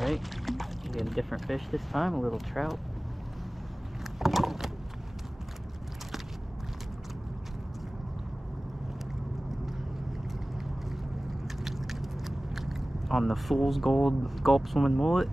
All right, We get a different fish this time, a little trout. On the Fool's Gold Gulp Swimming Mullet.